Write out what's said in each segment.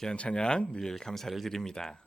귀한 찬양 늘 감사를 드립니다.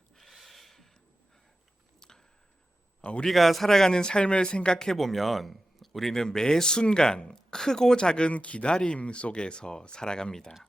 어, 우리가 살아가는 삶을 생각해 보면 우리는 매 순간 크고 작은 기다림 속에서 살아갑니다.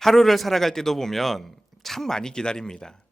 하루를 살아갈 때도 보면 참 많이 기다립니다.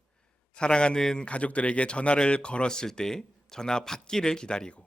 사랑하는 가족들에게 전화를 걸었을 때 전화 받기를 기다리고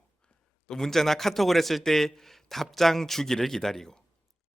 또 문자나 카톡을 했을 때 답장 주기를 기다리고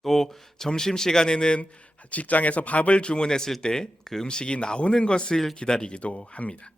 또 점심 시간에는 직장에서 밥을 주문했을 때 그 음식이 나오는 것을 기다리기도 합니다.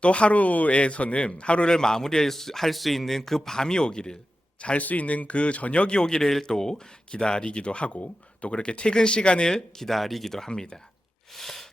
또 하루에서는 하루를 마무리할 수 있는 그 밤이 오기를 잘 수 있는 그 저녁이 오기를 또 기다리기도 하고 또 그렇게 퇴근 시간을 기다리기도 합니다.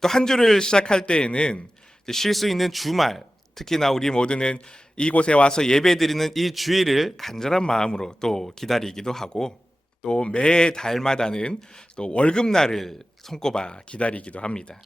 또 한 주를 시작할 때에는 쉴 수 있는 주말 특히나 우리 모두는 이곳에 와서 예배드리는 이 주일을 간절한 마음으로 또 기다리기도 하고 또 매 달마다는 또 월급날을 손꼽아 기다리기도 합니다.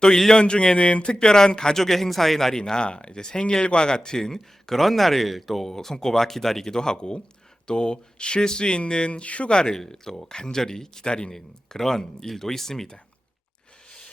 또 1년 중에는 특별한 가족의 행사의 날이나 이제 생일과 같은 그런 날을 또 손꼽아 기다리기도 하고 또 쉴 수 있는 휴가를 또 간절히 기다리는 그런 일도 있습니다.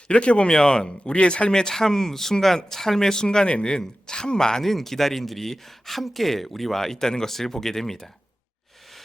이렇게 보면 우리의 삶의 참 순간 삶의 순간에는 참 많은 기다림들이 함께 우리와 있다는 것을 보게 됩니다.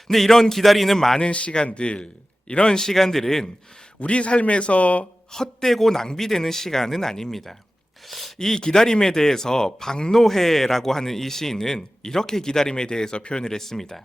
근데 이런 기다리는 많은 시간들, 이런 시간들은 우리 삶에서 헛되고 낭비되는 시간은 아닙니다. 이 기다림에 대해서 박노해라고 하는 이 시인은 이렇게 기다림에 대해서 표현을 했습니다.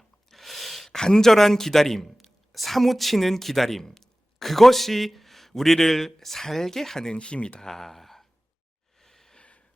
간절한 기다림, 사무치는 기다림, 그것이 우리를 살게 하는 힘이다.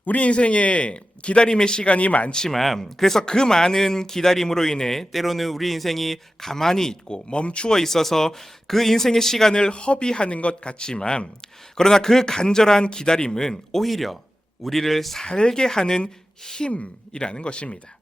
우리 인생에 기다림의 시간이 많지만 그래서 그 많은 기다림으로 인해 때로는 우리 인생이 가만히 있고 멈추어 있어서 그 인생의 시간을 허비하는 것 같지만 그러나 그 간절한 기다림은 오히려 우리를 살게 하는 힘이라는 것입니다.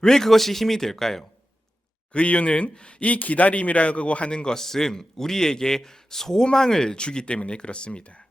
왜 그것이 힘이 될까요? 그 이유는 이 기다림이라고 하는 것은 우리에게 소망을 주기 때문에 그렇습니다.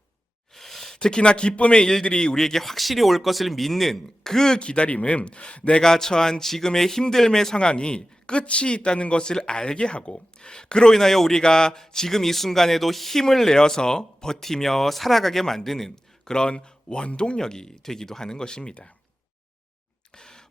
특히나 기쁨의 일들이 우리에게 확실히 올 것을 믿는 그 기다림은 내가 처한 지금의 힘듦의 상황이 끝이 있다는 것을 알게 하고 그로 인하여 우리가 지금 이 순간에도 힘을 내어서 버티며 살아가게 만드는 그런 원동력이 되기도 하는 것입니다.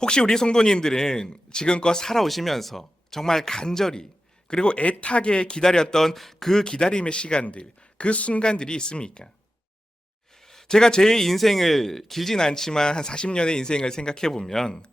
혹시 우리 성도님들은 지금껏 살아오시면서 정말 간절히 그리고 애타게 기다렸던 그 기다림의 시간들, 그 순간들이 있습니까? 제가 제 인생을 길진 않지만 한 40년의 인생을 생각해 보면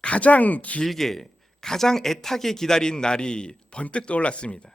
가장 길게, 가장 애타게 기다린 날이 번뜩 떠올랐습니다.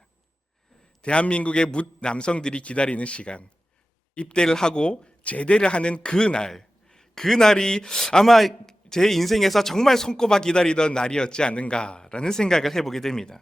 대한민국의 묻 남성들이 기다리는 시간, 입대를 하고 제대를 하는 그 날, 그 날이 아마 제 인생에서 정말 손꼽아 기다리던 날이었지 않는가라는 생각을 해보게 됩니다.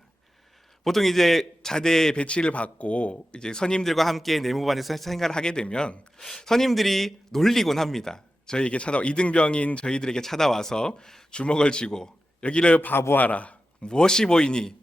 보통 이제 자대 배치를 받고 이제 선임들과 함께 내무반에서 생활을 하게 되면 선임들이 놀리곤 합니다. 저희에게 찾아 이등병인 저희들에게 찾아와서 주먹을 쥐고 여기를 바보하라. 무엇이 보이니?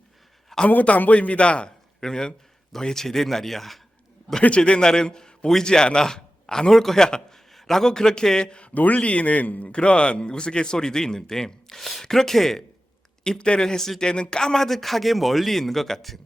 아무것도 안 보입니다. 그러면 너의 제된 날이야. 너의 제된 날은 보이지 않아. 안 올 거야. 라고 그렇게 놀리는 그런 우스갯소리도 있는데 그렇게 입대를 했을 때는 까마득하게 멀리 있는 것 같은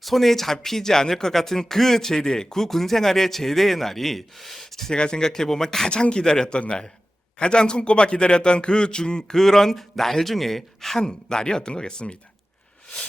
손에 잡히지 않을 것 같은 그 제대, 그 군생활의 제대의 날이 제가 생각해 보면 가장 기다렸던 날, 가장 손꼽아 기다렸던 그 중, 그런 날 중에 한 날이었던 거겠습니다.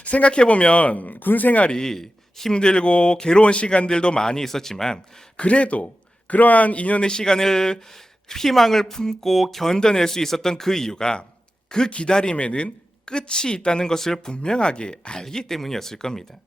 생각해 보면 군생활이 힘들고 괴로운 시간들도 많이 있었지만 그래도 그러한 2년의 시간을 희망을 품고 견뎌낼 수 있었던 그 이유가 그 기다림에는 끝이 있다는 것을 분명하게 알기 때문이었을 겁니다.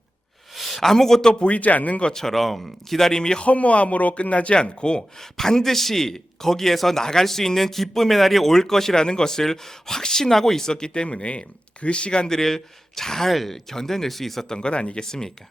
아무것도 보이지 않는 것처럼 기다림이 허무함으로 끝나지 않고 반드시 거기에서 나갈 수 있는 기쁨의 날이 올 것이라는 것을 확신하고 있었기 때문에 그 시간들을 잘 견뎌낼 수 있었던 것 아니겠습니까?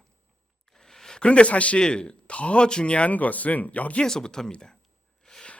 그런데 사실 더 중요한 것은 여기에서부터입니다.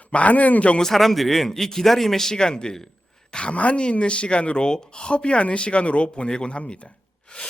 많은 경우 사람들은 이 기다림의 시간들, 가만히 있는 시간으로 허비하는 시간으로 보내곤 합니다.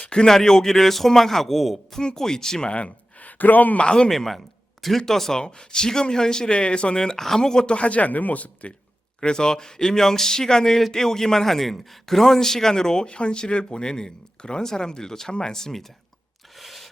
그날이 오기를 소망하고 품고 있지만 그런 마음에만 들떠서 지금 현실에서는 아무것도 하지 않는 모습들. 그래서 일명 시간을 때우기만 하는 그런 시간으로 현실을 보내는 그런 사람들도 참 많습니다.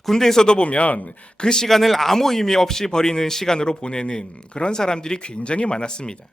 군대에서도 보면 그 시간을 아무 의미 없이 버리는 시간으로 보내는 그런 사람들이 굉장히 많았습니다.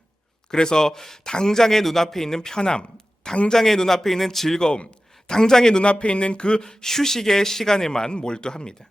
그래서 당장의 눈앞에 있는 편함, 당장의 눈앞에 있는 즐거움, 당장의 눈앞에 있는 그 휴식의 시간에만 몰두합니다.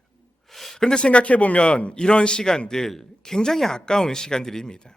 그런데 생각해 보면 이런 시간들 굉장히 아까운 시간들입니다.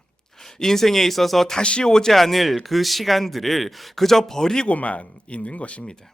인생에 있어서 다시 오지 않을 그 시간들을 그저 버리고만 있는 것입니다.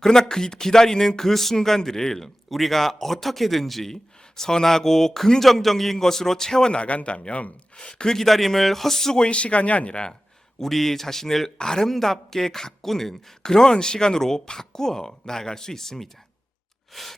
그러나 그- 기다리는 그 순간들을 우리가 어떻게든지 선하고 긍정적인 것으로 채워 나간다면 그 기다림을 헛수고의 시간이 아니라 우리 자신을 아름답게 가꾸는 그런 시간으로 바꾸어 나아갈 수 있습니다.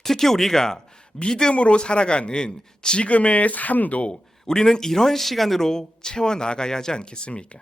특히 우리가 믿음으로 살아가는 지금의 삶도 우리는 이런 시간으로 채워 나가야 하지 않겠습니까?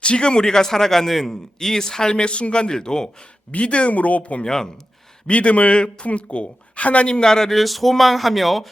지금 우리가 살아가는 이 삶의 순간들도 믿음으로 보면 믿음을 품고 하나님 나라를 소망하며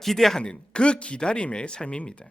기대하는 그 기다림의 삶입니다.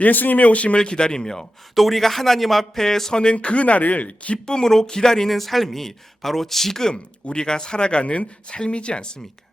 예수님의 오심을 기다리며 또 우리가 하나님 앞에 서는 그 날을 기쁨으로 기다리는 삶이 바로 지금 우리가 살아가는 삶이지 않습니까?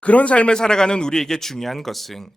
그런 삶을 살아가는 우리에게 중요한 것은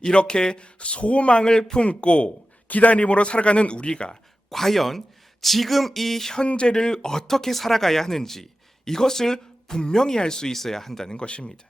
이렇게 소망을 품고 기다림으로 살아가는 우리가 과연 지금 이 현재를 어떻게 살아가야 하는지 이것을 분명히 할 수 있어야 한다는 것입니다.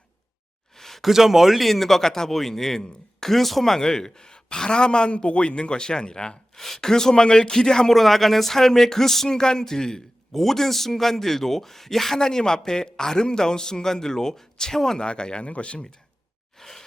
그저 멀리 있는 것 같아 보이는 그 소망을 바라만 보고 있는 것이 아니라 그 소망을 기대함으로 나가는 삶의 그 순간들, 모든 순간들도 이 하나님 앞에 아름다운 순간들로 채워 나가야 하는 것입니다.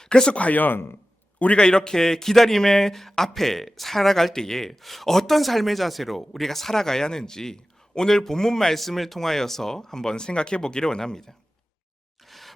그래서 과연 우리가 이렇게 기다림의 앞에 살아갈 때에 어떤 삶의 자세로 우리가 살아가야 하는지 오늘 본문 말씀을 통하여서 한번 생각해 보기를 원합니다.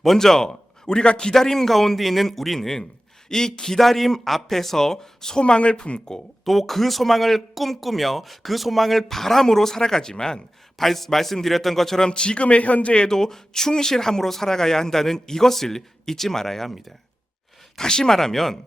먼저 우리가 기다림 가운데 있는 우리는 이 기다림 앞에서 소망을 품고 또 그 소망을 꿈꾸며 그 소망을 바람으로 살아가지만 발- 말씀드렸던 것처럼 지금의 현재에도 충실함으로 살아가야 한다는 이것을 잊지 말아야 합니다. 다시 말하면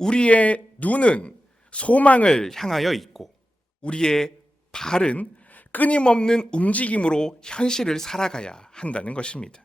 우리의 눈은 소망을 향하여 있고 우리의 발은 끊임없는 움직임으로 현실을 살아가야 한다는 것입니다.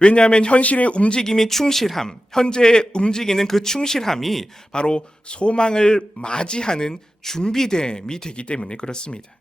왜냐하면 현실의 움직임이 충실함, 현재에 움직이는 그 충실함이 바로 소망을 맞이하는 준비됨이 되기 때문에 그렇습니다.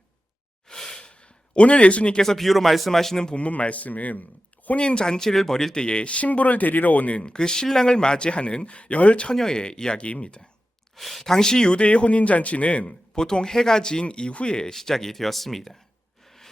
오늘 예수님께서 비유로 말씀하시는 본문 말씀은 혼인 잔치를 벌일 때에 신부를 데리러 오는 그 신랑을 맞이하는 열 처녀의 이야기입니다. 당시 유대의 혼인 잔치는 보통 해가 진 이후에 시작이 되었습니다.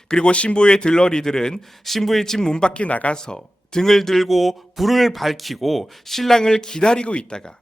그리고 신부의 들러리들은 신부의 집 문 밖에 나가서 등을 들고 불을 밝히고 신랑을 기다리고 있다가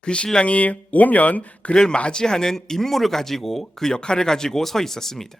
그 신랑이 오면 그를 맞이하는 임무를 가지고 그 역할을 가지고 서 있었습니다.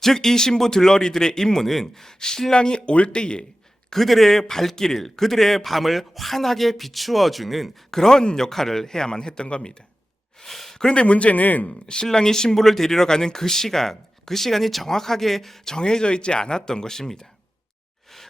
즉 이 신부 들러리들의 임무는 신랑이 올 때에 그들의 발길을 그들의 밤을 환하게 비추어 주는 그런 역할을 해야만 했던 겁니다. 그런데 문제는 신랑이 신부를 데리러 가는 그 시간, 그 시간이 정확하게 정해져 있지 않았던 것입니다.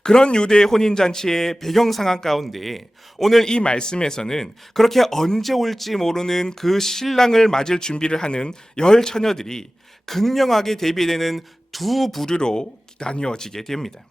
그런 유대의 혼인잔치의 배경 상황 가운데 오늘 이 말씀에서는 그렇게 언제 올지 모르는 그 신랑을 맞을 준비를 하는 열 처녀들이 극명하게 대비되는 두 부류로 나뉘어지게 됩니다.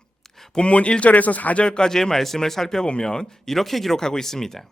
본문 1절에서 4절까지의 말씀을 살펴보면 이렇게 기록하고 있습니다.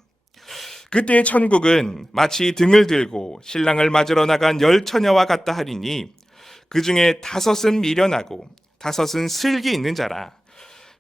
그때 천국은 마치 등을 들고 신랑을 맞으러 나간 열 처녀와 같다 하리니 그 중에 다섯은 미련하고 다섯은 슬기 있는 자라.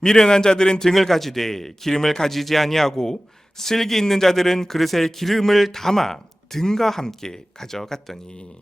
미련한 자들은 등을 가지되 기름을 가지지 아니하고 슬기 있는 자들은 그릇에 기름을 담아 등과 함께 가져갔더니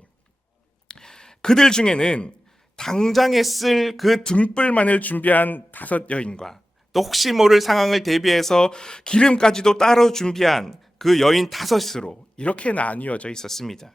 그들 중에는 당장에 쓸 그 등불만을 준비한 다섯 여인과 또 혹시 모를 상황을 대비해서 기름까지도 따로 준비한 그 여인 다섯으로 이렇게 나뉘어져 있었습니다.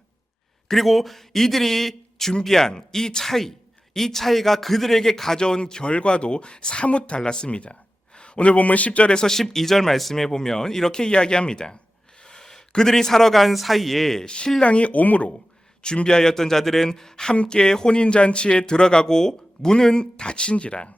그리고 이들이 준비한 이 차이, 이 차이가 그들에게 가져온 결과도 사뭇 달랐습니다. 오늘 본문 10절에서 12절 말씀에 보면 이렇게 이야기합니다. 그들이 살아간 사이에 신랑이 오므로 준비하였던 자들은 함께 혼인잔치에 들어가고 문은 닫힌지라.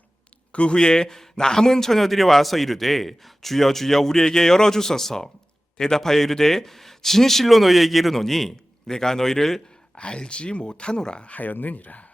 그 후에 남은 처녀들이 와서 이르되 주여 주여 우리에게 열어주소서 대답하여 이르되 진실로 너희에게 이르노니 내가 너희를 알지 못하노라 하였느니라.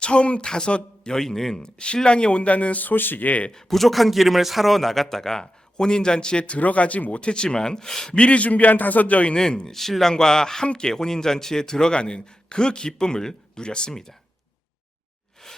처음 다섯 여인은 신랑이 온다는 소식에 부족한 기름을 사러 나갔다가 혼인잔치에 들어가지 못했지만 미리 준비한 다섯 여인은 신랑과 함께 혼인잔치에 들어가는 그 기쁨을 누렸습니다.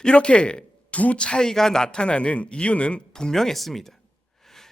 이렇게 두 차이가 나타나는 이유는 분명했습니다.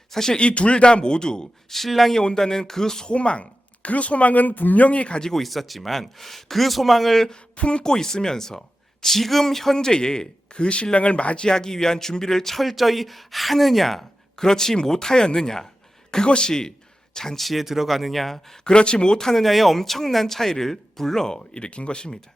사실 이 둘 다 모두 신랑이 온다는 그 소망, 그 소망은 분명히 가지고 있었지만 그 소망을 품고 있으면서 지금 현재에 그 신랑을 맞이하기 위한 준비를 철저히 하느냐, 그렇지 못하였느냐, 그것이 잔치에 들어가느냐, 그렇지 못하느냐의 엄청난 차이를 불러 일으킨 것입니다.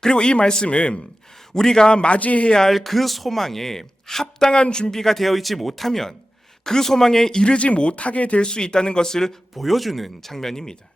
그리고 이 말씀은 우리가 맞이해야 할 그 소망에 합당한 준비가 되어 있지 못하면 그 소망에 이르지 못하게 될 수 있다는 것을 보여주는 장면입니다.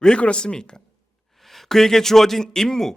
왜 그렇습니까? 그에게 주어진 임무,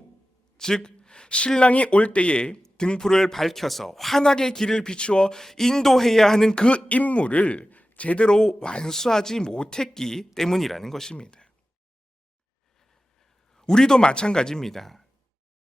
즉, 신랑이 올 때에 등불을 밝혀서 환하게 길을 비추어 인도해야 하는 그 임무를 제대로 완수하지 못했기 때문이라는 것입니다. 우리도 마찬가지입니다.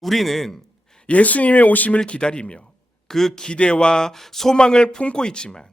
우리는 예수님의 오심을 기다리며 그 기대와 소망을 품고 있지만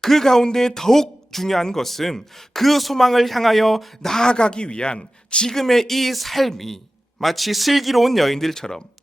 그 가운데 더욱 중요한 것은 그 소망을 향하여 나아가기 위한 지금의 이 삶이 마치 슬기로운 여인들처럼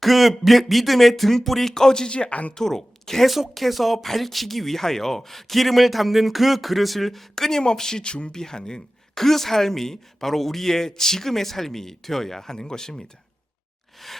그 미- 믿음의 등불이 꺼지지 않도록 계속해서 밝히기 위하여 기름을 담는 그 그릇을 끊임없이 준비하는 그 삶이 바로 우리의 지금의 삶이 되어야 하는 것입니다.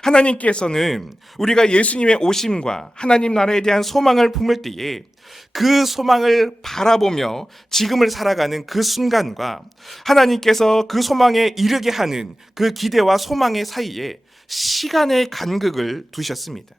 하나님께서는 우리가 예수님의 오심과 하나님 나라에 대한 소망을 품을 때에 그 소망을 바라보며 지금을 살아가는 그 순간과 하나님께서 그 소망에 이르게 하는 그 기대와 소망의 사이에 시간의 간극을 두셨습니다.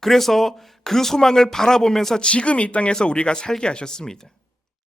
그래서 그 소망을 바라보면서 지금 이 땅에서 우리가 살게 하셨습니다.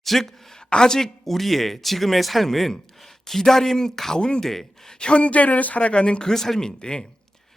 즉, 아직 우리의 지금의 삶은 기다림 가운데 현재를 살아가는 그 삶인데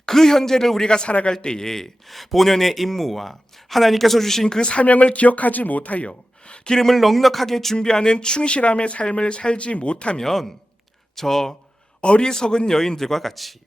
그 현재를 우리가 살아갈 때에 본연의 임무와 하나님께서 주신 그 사명을 기억하지 못하여 기름을 넉넉하게 준비하는 충실함의 삶을 살지 못하면 저 어리석은 여인들과 같이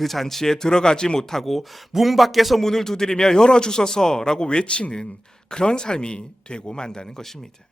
그 잔치에 들어가지 못하고 문 밖에서 문을 두드리며 열어주소서라고 외치는 그런 삶이 되고 만다는 것입니다.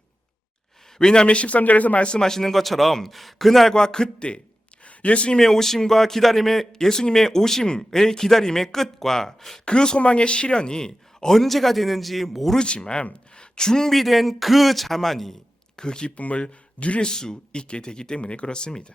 왜냐하면 13절에서 말씀하시는 것처럼 그날과 그때 예수님의 오심과 기다림의 예수님의 오심의 기다림의 끝과 그 소망의 실현이 언제가 되는지 모르지만 준비된 그 자만이 그 기쁨을 누릴 수 있게 되기 때문에 그렇습니다.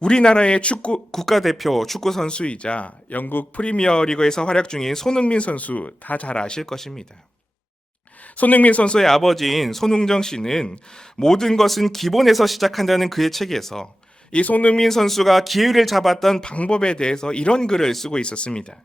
우리나라의 축구 국가대표 축구 선수이자 영국 프리미어 리그에서 활약 중인 손흥민 선수 다 잘 아실 것입니다. 손흥민 선수의 아버지인 손흥정 씨는 모든 것은 기본에서 시작한다는 그의 책에서 이 손흥민 선수가 기회를 잡았던 방법에 대해서 이런 글을 쓰고 있었습니다.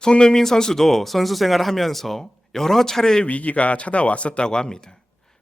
손흥민 선수도 선수 생활을 하면서 여러 차례의 위기가 찾아왔었다고 합니다.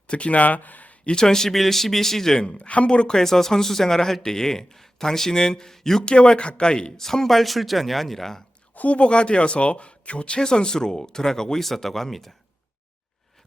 특히나 2011-12 시즌 함부르크에서 선수 생활을 할 때에 당시는 6개월 가까이 선발 출전이 아니라 후보가 되어서 교체 선수로 들어가고 있었다고 합니다.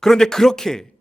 그런데 그렇게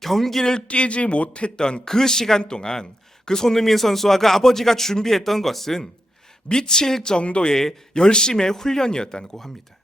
경기를 뛰지 못했던 그 시간 동안 그 손흥민 선수와 그 아버지가 준비했던 것은 미칠 정도의 열심의 훈련이었다고 합니다.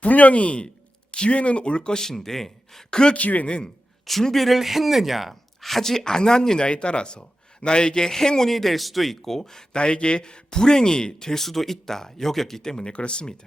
분명히 기회는 올 것인데 그 기회는 준비를 했느냐 하지 않았느냐에 따라서 나에게 행운이 될 수도 있고 나에게 불행이 될 수도 있다 여겼기 때문에 그렇습니다.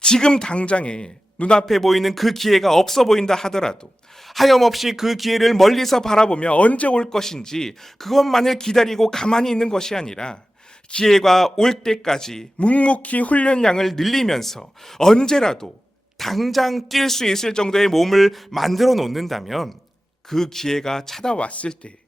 지금 당장에 눈앞에 보이는 그 기회가 없어 보인다 하더라도 하염없이 그 기회를 멀리서 바라보며 언제 올 것인지 그것만을 기다리고 가만히 있는 것이 아니라 기회가 올 때까지 묵묵히 훈련량을 늘리면서 언제라도 당장 뛸 수 있을 정도의 몸을 만들어 놓는다면 그 기회가 찾아왔을 때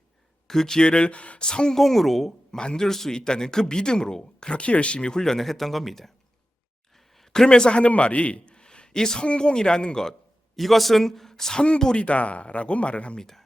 그 기회를 성공으로 만들 수 있다는 그 믿음으로 그렇게 열심히 훈련을 했던 겁니다. 그러면서 하는 말이 이 성공이라는 것, 이것은 선불이다라고 말을 합니다.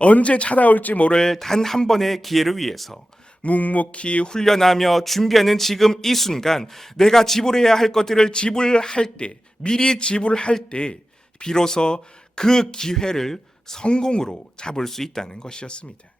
언제 찾아올지 모를 단 한 번의 기회를 위해서 묵묵히 훈련하며 준비하는 지금 이 순간 내가 지불해야 할 것들을 지불할 때, 미리 지불할 때, 비로소 그 기회를 성공으로 잡을 수 있다는 것이었습니다.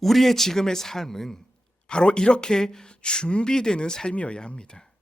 우리의 지금의 삶은 바로 이렇게 준비되는 삶이어야 합니다.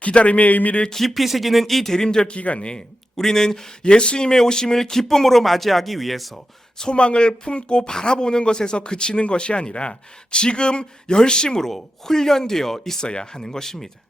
기다림의 의미를 깊이 새기는 이 대림절 기간에 우리는 예수님의 오심을 기쁨으로 맞이하기 위해서 소망을 품고 바라보는 것에서 그치는 것이 아니라 지금 열심으로 훈련되어 있어야 하는 것입니다.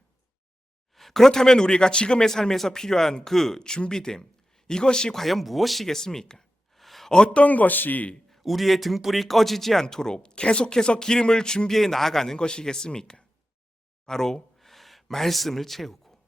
그렇다면 우리가 지금의 삶에서 필요한 그 준비됨, 이것이 과연 무엇이겠습니까? 어떤 것이 우리의 등불이 꺼지지 않도록 계속해서 기름을 준비해 나아가는 것이겠습니까? 바로 말씀을 채우고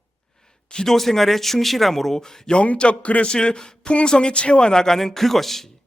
기도 생활에 충실함으로 영적 그릇을 풍성히 채워 나가는 그것이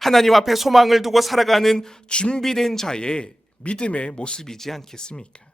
하나님 앞에 소망을 두고 살아가는 준비된 자의 믿음의 모습이지 않겠습니까?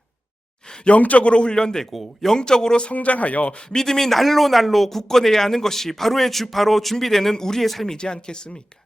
영적으로 훈련되고 영적으로 성장하여 믿음이 날로 날로 굳건해야 하는 것이 바로의 주 바로 준비되는 우리의 삶이지 않겠습니까?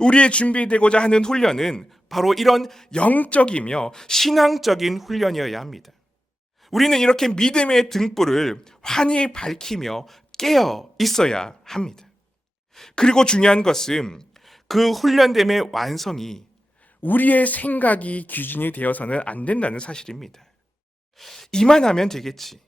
우리의 준비되고자 하는 훈련은 바로 이런 영적이며 신앙적인 훈련이어야 합니다. 우리는 이렇게 믿음의 등불을 환히 밝히며 깨어 있어야 합니다. 그리고 중요한 것은 그 훈련됨의 완성이 우리의 생각이 기준이 되어서는 안 된다는 사실입니다. 이만 하면 되겠지.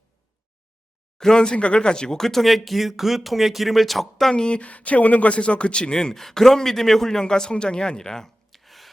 그런 생각을 가지고 그 통에 기, 그 통에 기름을 적당히 채우는 것에서 그치는 그런 믿음의 훈련과 성장이 아니라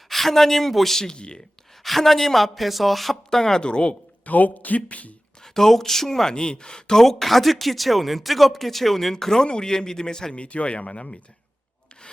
하나님 보시기에 하나님 앞에서 합당하도록 더욱 깊이 더욱 충만히 더욱 가득히 채우는 뜨겁게 채우는 그런 우리의 믿음의 삶이 되어야만 합니다.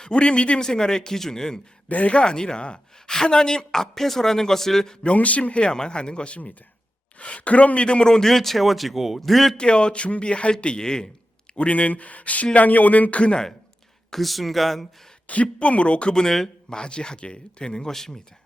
우리 믿음 생활의 기준은 내가 아니라 하나님 앞에서라는 것을 명심해야만 하는 것입니다. 그런 믿음으로 늘 채워지고 늘 깨어 준비할 때에 우리는 신랑이 오는 그날 그 순간 기쁨으로 그분을 맞이하게 되는 것입니다.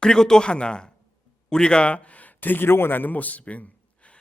그리고 또 하나 우리가 되기를 원하는 모습은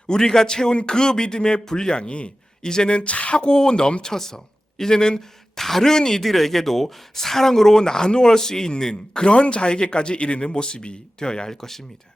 우리가 채운 그 믿음의 분량이 이제는 차고 넘쳐서 이제는 다른 이들에게도 사랑으로 나누어 수 있는 그런 자에게까지 이르는 모습이 되어야 할 것입니다.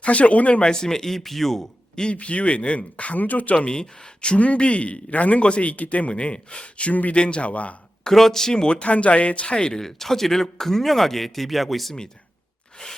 사실 오늘 말씀의 이 비유, 이 비유에는 강조점이 준비라는 것에 있기 때문에 준비된 자와 그렇지 못한 자의 차이를, 처지를 극명하게 대비하고 있습니다.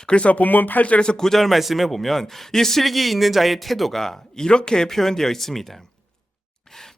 그래서 본문 8절에서 9절 말씀에 보면 이 슬기 있는 자의 태도가 이렇게 표현되어 있습니다.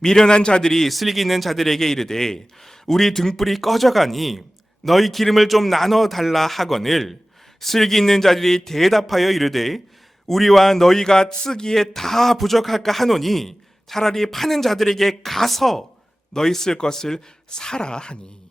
미련한 자들이 슬기 있는 자들에게 이르되 우리 등불이 꺼져가니 너희 기름을 좀 나눠 달라 하거늘 슬기 있는 자들이 대답하여 이르되 우리와 너희가 쓰기에 다 부족할까 하노니 차라리 파는 자들에게 가서 너희 쓸 것을 사라 하니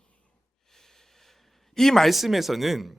이 말씀에서는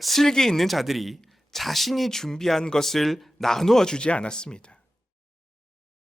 슬기 있는 자들이 자신이 준비한 것을 나누어 주지 않았습니다.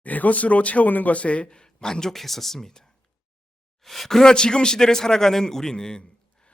내 것으로 채우는 것에 만족했었습니다. 그러나 지금 시대를 살아가는 우리는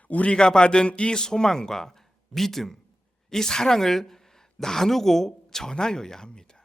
우리가 받은 이 소망과 믿음, 이 사랑을 나누고 전하여야 합니다.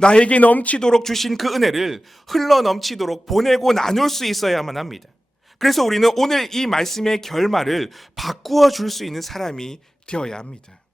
나에게 넘치도록 주신 그 은혜를 흘러 넘치도록 보내고 나눌 수 있어야만 합니다. 그래서 우리는 오늘 이 말씀의 결말을 바꾸어 줄 수 있는 사람이 되어야 합니다.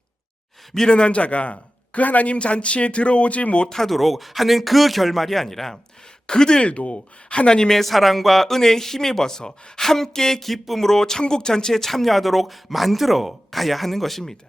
미련한 자가 그 하나님 잔치에 들어오지 못하도록 하는 그 결말이 아니라 그들도 하나님의 사랑과 은혜에 힘입어서 함께 기쁨으로 천국 잔치에 참여하도록 만들어 가야 하는 것입니다.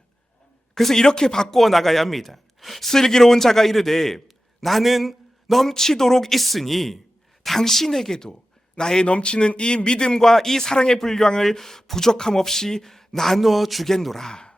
그래서 이렇게 바꾸어 나가야 합니다. 슬기로운 자가 이르되 나는 넘치도록 있으니 당신에게도 나의 넘치는 이 믿음과 이 사랑의 분량을 부족함 없이 나누어 주겠노라.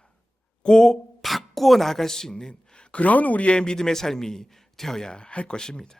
고 바꾸어 나갈 수 있는 그런 우리의 믿음의 삶이 되어야 할 것입니다.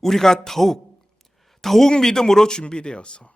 우리가 더욱, 더욱 믿음으로 준비되어서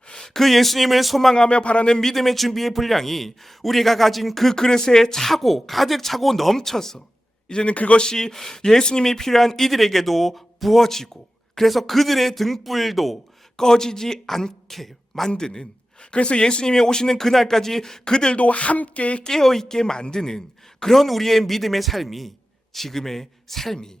그 예수님을 소망하며 바라는 믿음의 준비의 분량이 우리가 가진 그 그릇에 차고, 가득 차고 넘쳐서 이제는 그것이 예수님이 필요한 이들에게도 부어지고 그래서 그들의 등불도 꺼지지 않게 만드는 그래서 예수님이 오시는 그날까지 그들도 함께 깨어 있게 만드는 그런 우리의 믿음의 삶이 지금의 삶이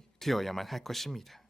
되어야만 할 것입니다.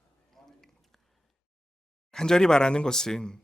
간절히 바라는 것은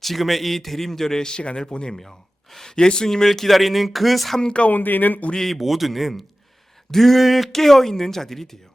지금의 이 대림절의 시간을 보내며 예수님을 기다리는 그 삶 가운데 있는 우리 모두는 늘 깨어 있는 자들이 되어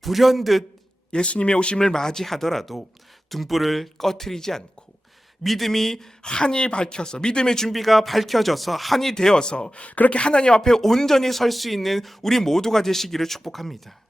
불현듯 예수님의 오심을 맞이하더라도 등불을 꺼트리지 않고 믿음이 한이 밝혀서 믿음의 준비가 밝혀져서 한이 되어서 그렇게 하나님 앞에 온전히 설 수 있는 우리 모두가 되시기를 축복합니다.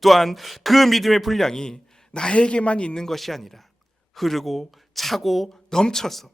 또한 그 믿음의 분량이 나에게만 있는 것이 아니라 흐르고 차고 넘쳐서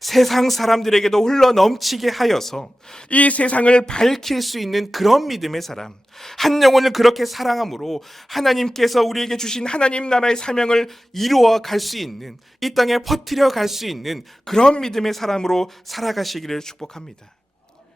세상 사람들에게도 흘러 넘치게 하여서 이 세상을 밝힐 수 있는 그런 믿음의 사람, 한 영혼을 그렇게 사랑함으로 하나님께서 우리에게 주신 하나님 나라의 사명을 이루어 갈 수 있는 이 땅에 퍼뜨려 갈 수 있는 그런 믿음의 사람으로 살아가시기를 축복합니다.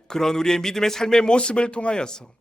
그런 우리의 믿음의 삶의 모습을 통하여서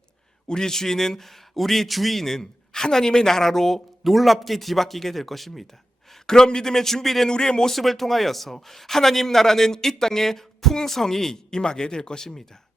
우리 주인은 우리 주인은 하나님의 나라로 놀랍게 뒤바뀌게 될 것입니다. 그런 믿음에 준비된 우리의 모습을 통하여서 하나님 나라는 이 땅에 풍성이 임하게 될 것입니다.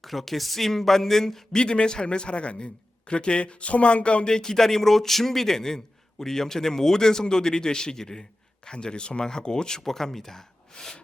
그렇게 쓰임 받는 믿음의 삶을 살아가는 그렇게 소망 가운데 기다림으로 준비되는 우리 염천의 모든 성도들이 되시기를 간절히 소망하고 축복합니다.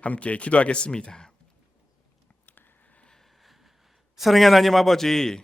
함께 기도하겠습니다. 사랑의 하나님 아버지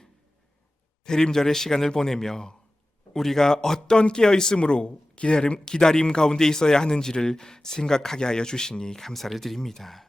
대림절의 시간을 보내며 우리가 어떤 깨어 있음으로 기다림, 기다림 가운데 있어야 하는지를 생각하게 하여 주시니 감사를 드립니다.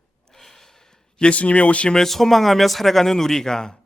예수님의 오심을 소망하며 살아가는 우리가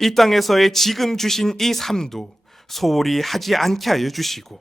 이 땅에서의 지금 주신 이 삶도 소홀히 하지 않게 하여 주시고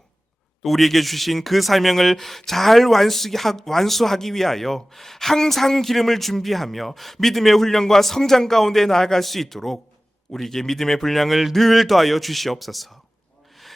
또 우리에게 주신 그 사명을 잘 완수하- 완수하기 위하여 항상 기름을 준비하며 믿음의 훈련과 성장 가운데 나아갈 수 있도록 우리에게 믿음의 분량을 늘 더하여 주시옵소서.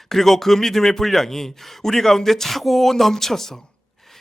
그리고 그 믿음의 분량이 우리 가운데 차고 넘쳐서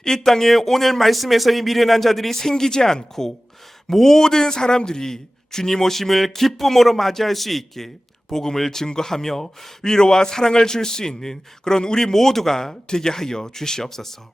이 땅에 오늘 말씀에서의 미련한 자들이 생기지 않고 모든 사람들이 주님 오심을 기쁨으로 맞이할 수 있게 복음을 증거하며 위로와 사랑을 줄 수 있는 그런 우리 모두가 되게 하여 주시옵소서.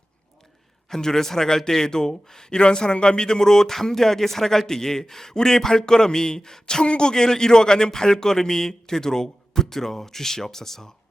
한 주를 살아갈 때에도 이런 사랑과 믿음으로 담대하게 살아갈 때에 우리의 발걸음이 천국을 이루어가는 발걸음이 되도록 붙들어 주시옵소서.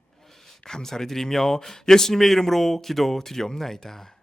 감사를 드리며 예수님의 이름으로 기도 드리옵나이다. 아멘.